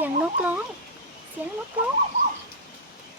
สียงนกร้อง เสียงนกร้อง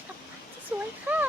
ผักหวานสวยค่ะ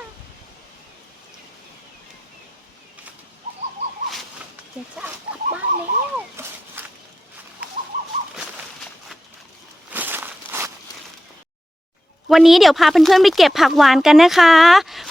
เดี๋ยวจะเอากลับบ้านแล้ววันนี้เดี๋ยวพาเพื่อนๆไปเก็บผักหวานกันนะคะ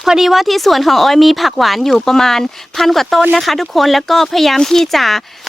พอดีว่าที่สวนของออยมีผักหวานอยู่ประมาณพันกว่าต้นนะคะ ทุกคนแล้วก็พยายามที่จะ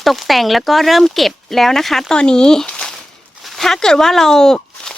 ตกแต่งแล้วก็เริ่มเก็บแล้วนะคะ ตอนนี้ ถ้าเกิดว่าเรา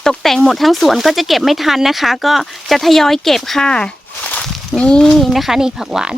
ตกแต่งหมดทั้งสวนก็จะเก็บไม่ทันนะคะ ก็จะทยอยเก็บค่ะ นี่นะคะ นี่ผักหวาน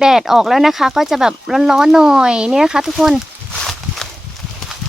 แดดออกแล้วนะคะ ก็จะแบบร้อนๆหน่อยเนี่ยนะคะ ทุกคน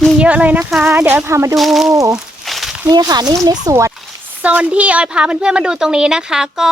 มีเยอะเลยนะคะ เดี๋ยวพามาดู นี่ค่ะนี่ในสวนโซนที่ออยพาเพื่อนๆมาดูตรงนี้นะคะ ก็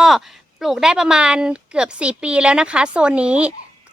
ปลูกได้ประมาณเกือบ 4 ปีแล้วนะคะ โซนนี้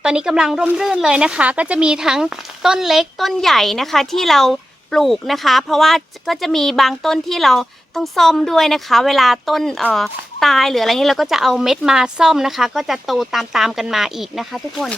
ตอนนี้กำลังร่มรื่นเลยนะคะ ก็จะมีทั้งต้นเล็กต้นใหญ่นะคะ ที่เรา ปลูกนะคะ เพราะว่าก็จะมีบางต้นที่เราต้องซ่อมด้วยนะคะ เวลาต้นเอ่อตายหรืออะไรนี้เราก็จะเอาเม็ดมาซ่อมนะคะ ก็จะโตตามๆกันมาอีกนะคะ ทุกคน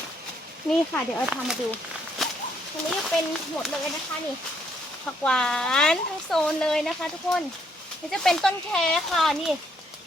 นี่ค่ะ เดี๋ยวออยพามาดูตรงนี้จะเป็นหมดเลยนะคะนี่ผักหวานทั้งโซนเลยนะคะ ทุกคนนี่จะเป็นต้นแคค่ะนี่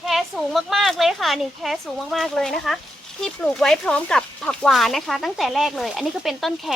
แคสูงมากๆเลยค่ะ นี่แคสูงมากๆเลยนะคะ ที่ปลูกไว้พร้อมกับผักหวานนะคะ ตั้งแต่แรกเลย อันนี้ก็เป็นต้นแค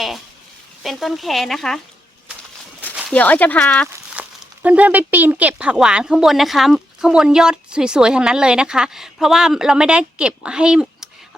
เป็นต้นแคนะคะ เดี๋ยวอ้อยจะพา เพื่อนๆไปปีนเก็บผักหวานข้างบนนะคะ ข้างบนยอดสวยๆทั้งนั้นเลยนะคะ เพราะว่าเราไม่ได้เก็บให้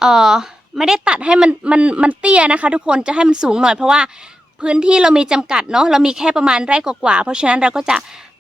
เอ่อไม่ได้ตัดให้มันมันมันเตี้ยนะคะ ทุกคนจะให้มันสูงหน่อยเพราะว่าพื้นที่เรามีจำกัดเนาะเรามีแค่ประมาณไร่กว่าๆเพราะฉะนั้นเราก็จะ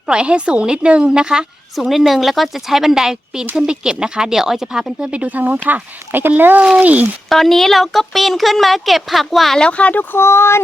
ปล่อยให้สูงนิดนึงนะคะ สูงนิดนึงแล้วก็จะใช้บันไดปีนขึ้นไปเก็บนะคะ เดี๋ยวออยจะพาเพื่อนๆไปดูทางนู้นค่ะ ไปกันเลย ตอนนี้เราก็ปีนขึ้นมาเก็บผักหวานแล้วค่ะทุกคน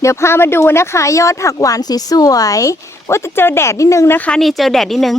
เดี๋ยวพามาดูนะคะ ยอดผักหวานสวยๆว่าจะเจอแดดนิดนึงนะคะ นี่เจอแดดนิดนึง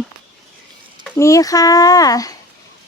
นี่ค่ะ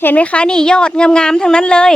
เห็นไหมคะนี่ยอดงามๆทั้งนั้นเลย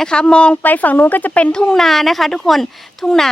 นะคะ มองไปฝั่งนู้นก็จะเป็นทุ่งนานะคะ ทุกคนทุ่งนา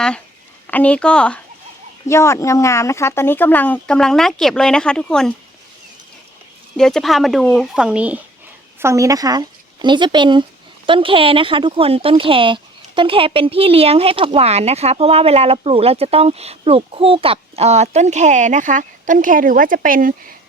อันนี้ก็ ยอดงามๆนะคะ ตอนนี้กำลังกำลังน่าเก็บเลยนะคะ ทุกคน เดี๋ยวจะพามาดูฝั่งนี้ ฝั่งนี้นะคะอันนี้จะเป็นต้นแคนะคะ ทุกคนต้นแคต้นแคเป็นพี่เลี้ยงให้ผักหวานนะคะ เพราะว่าเวลาเราปลูกเราจะต้องปลูกคู่กับต้นแคนะคะ ต้นแคหรือว่าจะเป็น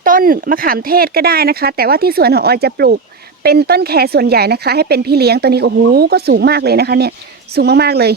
ต้นมะขามเทศก็ได้นะคะ แต่ว่าที่สวนของออยจะปลูกเป็นต้นแคส่วนใหญ่นะคะ ให้เป็นพี่เลี้ยงตัวนี้โอ้โหก็สูงมากเลยนะคะ เนี่ยสูงมากๆเลย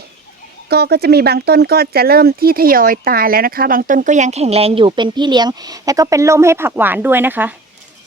ก็ก็จะมีบางต้นก็จะเริ่มที่ทยอยตายแล้วนะคะ บางต้นก็ยังแข็งแรงอยู่เป็นพี่เลี้ยง แล้วก็เป็นล่มให้ผักหวานด้วยนะคะ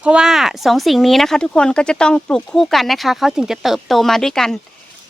เพราะว่าสองสิ่งนี้นะคะ ทุกคนก็จะต้องปลูกคู่กันนะคะเขาถึงจะเติบโตมาด้วยกัน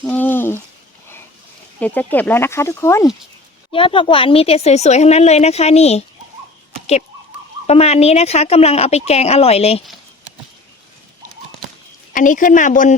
นี่เดี๋ยวจะเก็บแล้วนะคะ ทุกคนยอดผักหวานมีแต่สวยๆทั้งนั้นเลยนะคะ นี่ เก็บประมาณนี้นะคะกำลังเอาไปแกงอร่อยเลย อันนี้ขึ้นมาบน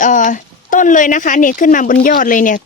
เอ่อต้นเลยนะคะ เนี่ยขึ้นมาบนยอดเลยเนี่ย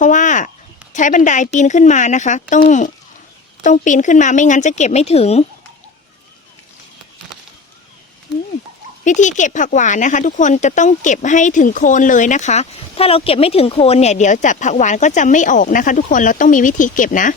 เพราะว่าใช้บันไดปีนขึ้นมานะคะ ต้องต้องปีนขึ้นมาไม่งั้นจะเก็บไม่ถึง วิธีเก็บผักหวานนะคะ ทุกคนจะต้องเก็บให้ถึงโคนเลยนะคะ ถ้าเราเก็บไม่ถึงโคนเนี่ย เดี๋ยวจัดผักหวานก็จะไม่ออกนะคะ ทุกคนเราต้องมีวิธีเก็บนะ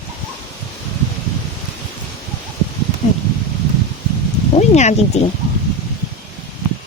โอ้ยงามจริง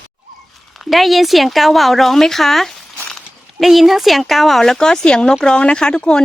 ๆ ได้ยินเสียงกาเหว่าร้องไหมคะ ได้ยินทั้งเสียงกาเหว่าแล้วก็เสียงนกร้องนะคะ ทุกคน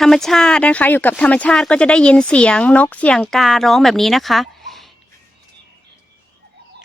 ธรรมชาตินะคะ อยู่กับธรรมชาติก็จะได้ยินเสียงนกเสียงการ้องแบบนี้นะคะ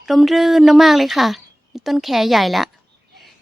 ร่มรื่นมากๆเลยค่ะมีต้นแคใหญ่แล้ว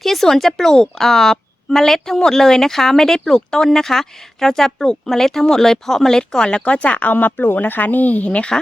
ที่สวนจะปลูกเอ่อเมล็ดทั้งหมดเลยนะคะ ไม่ได้ปลูกต้นนะคะ เราจะปลูกเมล็ดทั้งหมดเลยเพาะเมล็ดก่อนแล้วก็จะเอามาปลูกนะคะ นี่เห็นไหมคะ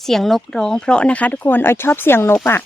เสียงนกร้องเพราะนะคะ ทุกคนออยชอบเสียงนกอะ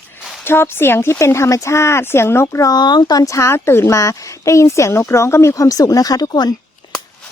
ชอบเสียงที่เป็นธรรมชาติ เสียงนกร้อง ตอนเช้าตื่นมา ได้ยินเสียงนกร้องก็มีความสุขนะคะ ทุกคน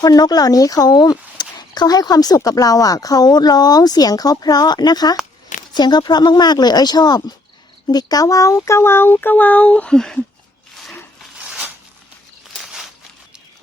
คนนกเหล่านี้เขาเขาให้ความสุขกับเราอะเขาร้องเสียงเขาเพราะนะคะ เสียงเขาเพราะมากๆ เลยอ้อยชอบดิกกาเวากาเวากาเวา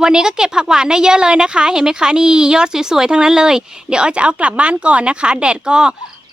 วันนี้ก็เก็บผักหวานได้เยอะเลยนะคะ เห็นไหมคะนี่ยอดสวยๆทั้งนั้นเลย เดี๋ยวอ้อยจะเอากลับบ้านก่อนนะคะ แดดก็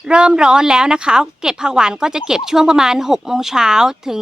เริ่มร้อนแล้วนะคะ เก็บผักหวานก็จะเก็บช่วงประมาณ6กโมงเช้าถึง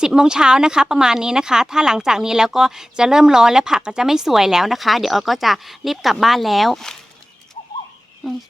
สิบโมงเช้านะคะ ประมาณนี้นะคะ ถ้าหลังจากนี้แล้วก็จะเริ่มร้อนและผักก็จะไม่สวยแล้วนะคะ เดี๋ยวออก็จะรีบกลับบ้านแล้ว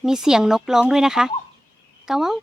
มีเสียงนกร้องด้วยนะคะกะว้า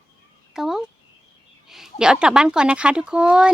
กะว้าเดี๋ยวออกลับบ้านก่อนนะคะทุกคน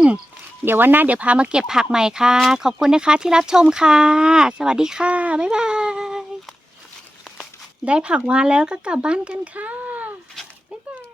เดี๋ยววันหน้าเดี๋ยวพามาเก็บผักใหม่ค่ะ ขอบคุณนะคะที่รับชมค่ะ สวัสดีค่ะ บ๊ายบาย ได้ผักหวานแล้วก็กลับบ้านกันค่ะ Bye bye.